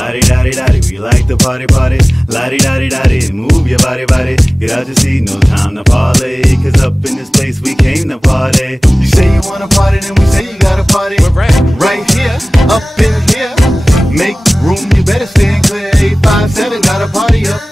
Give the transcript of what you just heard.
La-di da di da di, we like to party party. La-di da move your body body. Get out your seat, no time to parlay. Cause up in this place we came to party. You say you wanna party, then we say you gotta party. We're right. Right here, up in here. Make room, you better stand clear. 857 got a party up